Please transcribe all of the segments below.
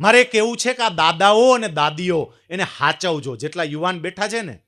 મારે કહેવું છે કે આ દાદાઓ અને દાદીઓ એને હાચવજો. જેટલા યુવાન બેઠા છે ને,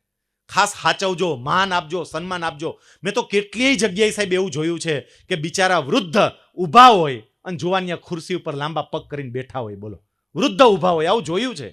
ખાસ હાચવજો, માન આપજો, સન્માન આપજો. મેં તો કેટલીય જગ્યાએ સાહેબ એવું જોયું છે કે બિચારા વૃદ્ધ ઊભા હોય અને જુવાનિયા ખુરશી ઉપર લાંબા પગ કરીને બેઠા હોય. બોલો. વૃદ્ધ ઊભા હોય, આવું જોયું છે?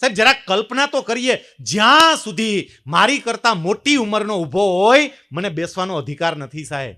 સાહેબ, જરાક કલ્પના તો કરીએ. જ્યાં સુધી મારી કરતાં મોટી ઉંમરનો ઊભો હોય, મને બેસવાનો અધિકાર નથી સાહેબ.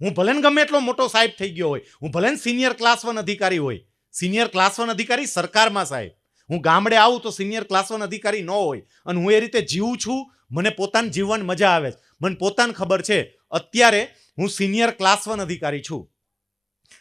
હું ભલે ગમે એટલો મોટો સાહેબ થઈ ગયો હોય. હું ભલે સિનિયર ક્લાસ વન અધિકારી હોય. સિનિયર ક્લાસ વન અધિકારી સરકારમાં સાહેબ. હું ગામડે આવું તો સિનિયર ક્લાસ વન અધિકારી ન હોય. અને હું એ રીતે જીવું છું, મને પોતાને જીવવાની મજા આવે છે. મને પોતાને ખબર છે. અત્યારે હું સિનિયર ક્લાસ વન અધિકારી છું.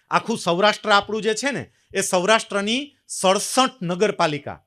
આખું સૌરાષ્ટ્ર આપણું જે છે ને, એ સૌરાષ્ટ્રની સડસઠ નગરપાલિકા,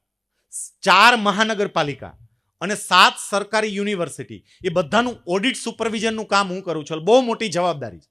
ચાર મહાનગરપાલિકા અને સાત સરકારી યુનિવર્સિટી. એ બધાનું ઓડિટ સુપરવિઝનનું કામ હું કરું છું. બહુ મોટી જવાબદારી છે.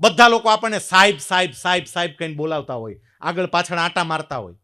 બધા લોકો આપણને સાહેબ સાહેબ સાહેબ સાહેબ કહીને બોલાવતા હોય. આગળ પાછળ આટા મારતા હોય.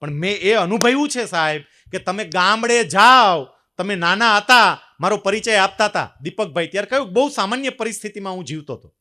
પણ મેં એ અનુભવ્યું છે સાહેબ કે તમે ગામડે જાઓ, તમે નાના હતા, મારો પરિચય આપતા હતા. દીપકભાઈ, ત્યારે કહ્યું બહુ સામાન્ય પરિસ્થિતિમાં હું જીવતો હતો.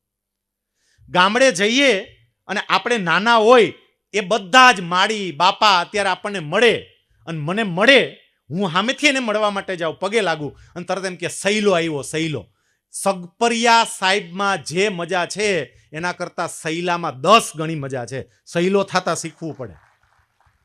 ગામડે જઈએ અને આપણે નાના હોય, એ બધા જ માડી, બાપા અત્યારે આપણને મળે અને મને મળે. હું સામેથી એને મળવા માટે જાઉં, પગે લાગુ. અને તરત એમ કે સૈલો આવ્યો સૈલો સગપરિયા સાહેબમાં જે મજા છે, એના કરતાં સૈલામાં દસ ગણી મજા છે. સૈલો થતા શીખવું પડે.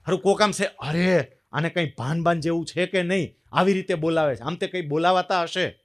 હરું કોકામ છે, અરે, આને કંઈ ભાન ભાન જેવું છે કે નહીં? આવી રીતે બોલાવે છે. આમ તે કંઈ બોલાવાતા હશે?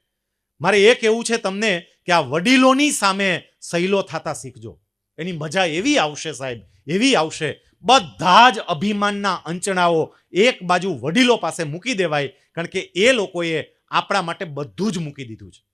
મારે એ કહેવું છે તમને કે આ વડીલોની સામે સૈલો થતા શીખજો. એની મજા એવી આવશે સાહેબ, એવી આવશે. બધા જ અભિમાનના અંચણાઓ એક બાજુ વડીલો પાસે મૂકી દેવાય, કારણ કે એ લોકોએ આપણા માટે બધું જ મૂકી દીધું છે.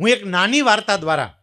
હું એક નાની વાર્તા દ્વારા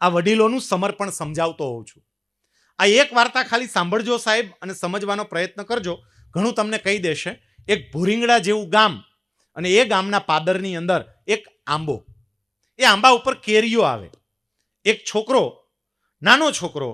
આ વડીલોનું સમર્પણ સમજાવતો હોઉં છું. આ એક વાર્તા ખાલી સાંભળજો સાહેબ અને સમજવાનો પ્રયત્ન કરજો. ઘણું તમને કહી દેશે. એક ભૂરીંગડા જેવું ગામ અને એ ગામના પાદરની અંદર એક આંબો. એ આંબા ઉપર કેરીઓ આવે. એક છોકરો, નાનો છોકરો,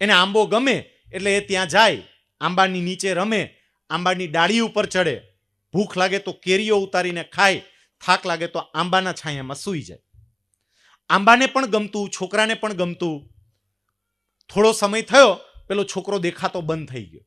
એને આંબો ગમે એટલે એ ત્યાં જાય, આંબાની નીચે રમે, આંબાની ડાળી ઉપર ચડે. ભૂખ લાગે તો કેરીઓ ઉતારીને ખાય, થાક લાગે તો આંબાના છાયામાં સૂઈ જાય. આંબાને પણ ગમતું, છોકરાને પણ ગમતું. થોડો સમય થયો, પેલો છોકરો દેખાતો બંધ થઈ ગયો.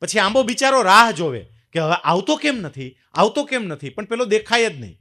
પછી આંબો બિચારો રાહ જોવે કે હવે આવતો કેમ નથી, આવતો કેમ નથી, પણ પેલો દેખાય જ નહીં.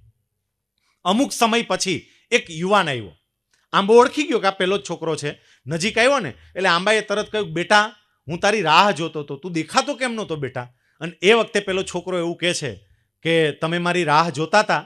અમુક સમય પછી એક યુવાન આવ્યો. આંબો ઓળખી ગયો કે આ પેલો જ છોકરો છે. નજીક આવ્યો ને, એટલે આંબાએ તરત કહ્યું, બેટા, હું તારી રાહ જોતો હતો, તું દેખાતો કેમ નહોતો બેટા? અને એ વખતે પેલો છોકરો એવું કહે છે કે, તમે મારી રાહ જોતા હતા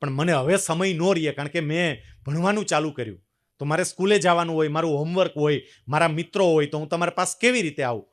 પણ મને હવે સમય ન રહીએ કારણ કે મેં ભણવાનું ચાલુ કર્યું. તો મારે સ્કૂલે જવાનું હોય, મારું હોમવર્ક હોય, મારા મિત્રો હોય, તો હું તમારા પાસે કેવી રીતે આવું?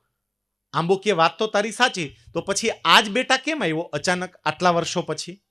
આંબો કે વાત તો તારી સાચી, તો પછી આજ બેટા કેમ આવ્યો અચાનક આટલા વર્ષો પછી?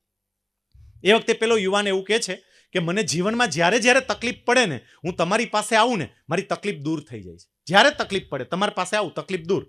એ વખતે પેલો યુવાન એવું કહે છે કે મને જીવનમાં જ્યારે જ્યારે તકલીફ પડે ને, હું તમારી પાસે આવું ને, મારી તકલીફ દૂર થઈ જાય છે. જ્યારે તકલીફ પડે, તમારી પાસે આવું, તકલીફ દૂર.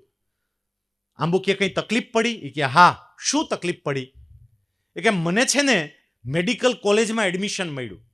આંબુકીએ કંઈ તકલીફ પડી? એ કે હા, શું તકલીફ પડી? એ કે મને છે ને મેડિકલ કોલેજમાં એડમિશન મળ્યું.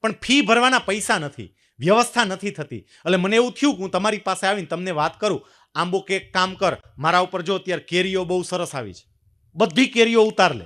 પણ ફી ભરવાના પૈસા નથી, વ્યવસ્થા નથી થતી. એટલે મને એવું થયું કે હું તમારી પાસે આવીને તમને વાત કરું. આંબો કે કામ કર, મારા ઉપર જો અત્યારે કેરીઓ બહુ સરસ આવી છે. બધી કેરીઓ ઉતાર લે.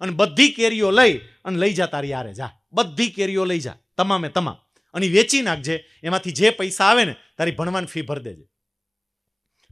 અને બધી કેરીઓ લઈ અને લઈ જા તારી યારે જા. બધી કેરીઓ લઈ જા, તમામે તમામ. અને વેચી નાખજે, એમાંથી જે પૈસા આવે ને, તારી ભણવાની ફી ભરી દેજે.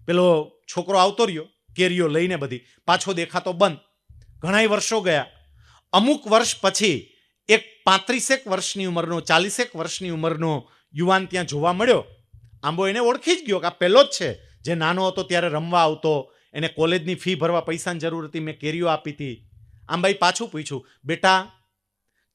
પેલો છોકરો આવતો રહ્યો, કેરીઓ લઈને બધી. પાછો દેખાતો બંધ. ઘણાય વર્ષો ગયા અમુક વર્ષ પછી એક પાંત્રીસેક વર્ષની ઉંમરનો, ચાલીસેક વર્ષની ઉંમરનો યુવાન ત્યાં જોવા મળ્યો. આંબો એને ઓળખી જ ગયો કે આ પહેલો જ છે. જે નાનો હતો ત્યારે રમવા આવતો, એને કોલેજની ફી ભરવા પૈસાની જરૂર હતી, મેં કેરીઓ આપી હતી. આંબાઈ પાછું પૂછ્યું, બેટા,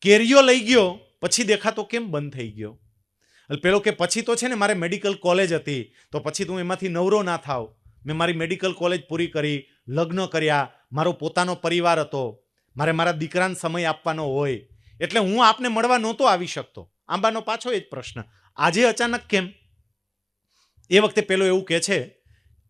કેરીઓ લઈ ગયો, પછી દેખાતો કેમ બંધ થઈ ગયો? પેલો કે, પછી તો છે ને મારે મેડિકલ કોલેજ હતી, તો પછી તું એમાંથી નવરો ના થાવ. મેં મારી મેડિકલ કોલેજ પૂરી કરી, લગ્ન કર્યા, મારો પોતાનો પરિવાર હતો. મારે મારા દીકરાને સમય આપવાનો હોય, એટલે હું આપને મળવા નહોતો આવી શકતો. આંબાનો પાછો એ જ પ્રશ્ન. આજે અચાનક કેમ? એ વખતે પેલો એવું કહે છે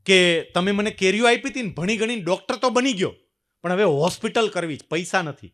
કે, તમે મને કેરીઓ આપી હતી ને ભણી ગણીને ડૉક્ટર તો બની ગયો, પણ હવે હોસ્પિટલ કરવી જ પૈસા નથી.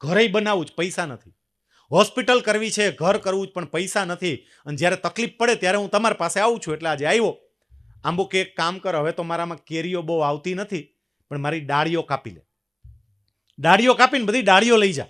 ઘરે બનાવવું જ પૈસા નથી. હોસ્પિટલ કરવી છે, ઘર કરવું જ પણ પૈસા નથી. અને જ્યારે તકલીફ પડે ત્યારે હું તમારી પાસે આવું છું, એટલે આજે આવ્યો. આંબો કે, એક કામ કર, હવે તો મારામાં કેરીઓ બહુ આવતી નથી, પણ મારી ડાળીઓ કાપી લે. ડાળીઓ કાપીને બધી ડાળીઓ લઈ જા.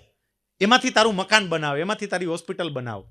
એમાંથી તારું મકાન બનાવ, એમાંથી તારી હોસ્પિટલ બનાવ.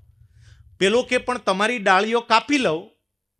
પેલો કે પણ તમારી ડાળીઓ કાપી લઉં,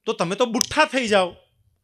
તો તમે તો બુઠ્ઠા થઈ જાઓ.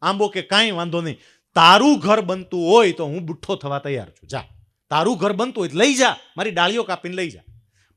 આંબો કે કાંઈ વાંધો નહીં. તારું ઘર બનતું હોય તો હું બુઠ્ઠો થવા તૈયાર છું. જા. તારું ઘર બનતું હોય લઈ જા. મારી ડાળીઓ કાપીને લઈ જા.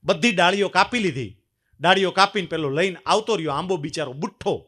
બધી ડાળીઓ કાપી લીધી. ડાળીઓ કાપીને પેલો લઈને આવતો રહ્યો આંબો બિચારો બુઠ્ઠો.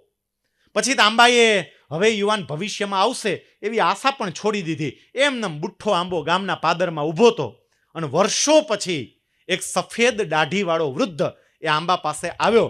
પછી તો આંબાએ હવે યુવાન ભવિષ્યમાં આવશે એવી આશા પણ છોડી દીધી. એમનેમ બુઠ્ઠો આંબો ગામના પાદરમાં ઊભો હતો અને વર્ષો પછી એક સફેદ દાઢીવાળો વૃદ્ધ એ આંબા પાસે આવ્યો.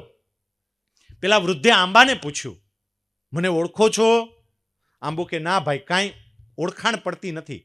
પેલા વૃદ્ધે આંબાને પૂછ્યું, મને ઓળખો છો? આંબો કે, ના ભાઈ, કાંઈ ઓળખાણ પડતી નથી.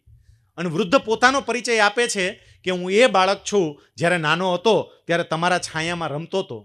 અને વૃદ્ધ પોતાનો પરિચય આપે છે કે, હું એ બાળક છું, જ્યારે નાનો હતો, ત્યારે તમારા છાયામાં રમતો હતો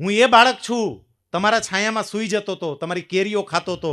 હું એ બાળક છું, તમારા છાયામાં સૂઈ જતો હતો તમારી કેરીઓ ખાતો હતો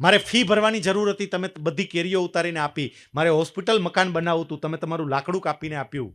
મારે ફી ભરવાની જરૂર હતી, તમે બધી કેરીઓ ઉતારીને આપી. મારે હોસ્પિટલ મકાન બનાવવું હતું, તમે તમારું લાકડું કાપીને આપ્યું.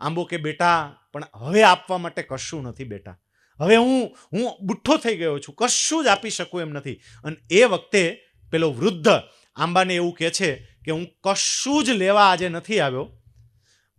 આંબો કે બેટા, પણ હવે આપવા માટે કશું નથી બેટા. હવે હું હું બુઠ્ઠો થઈ ગયો છું, કશું જ આપી શકું એમ નથી. અને એ વખતે પેલો વૃદ્ધ આંબાને એવું કહે છે કે હું કશું જ લેવા આજે નથી આવ્યો.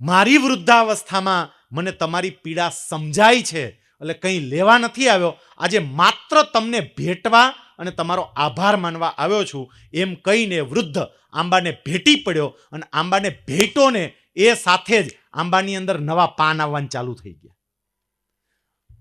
મારી વૃદ્ધાવસ્થામાં મને તમારી પીડા સમજાય છે, એટલે કંઈ લેવા નથી આવ્યો. આજે માત્ર તમને ભેટવા અને તમારો આભાર માનવા આવ્યો છું. એમ કહીને વૃદ્ધ આંબાને ભેટી પડ્યો અને આંબાને ભેટો ને એ સાથે જ આંબાની અંદર નવા પાન આવવાનું ચાલુ થઈ ગયા.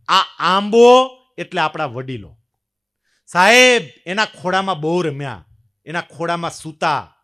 આ આંબો એટલે આપણા વડીલો. સાહેબ, એના ખોડામાં બહુ રમ્યા. એના ખોડામાં સૂતા.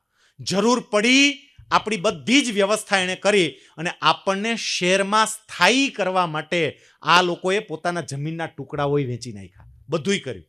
જરૂર પડી આપણી બધી જ વ્યવસ્થા એણે કરી અને આપણને શેરમાં સ્થાયી કરવા માટે આ લોકોએ પોતાના જમીનના ટુકડાઓય વેચી નાખ્યા. બધુંય કર્યું.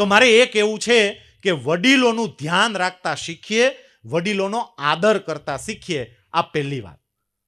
તો મારે એ કહેવું છે કે વડીલોનું ધ્યાન રાખતા શીખીએ, વડીલોનો આદર કરતા શીખીએ. આ પહેલી વાત.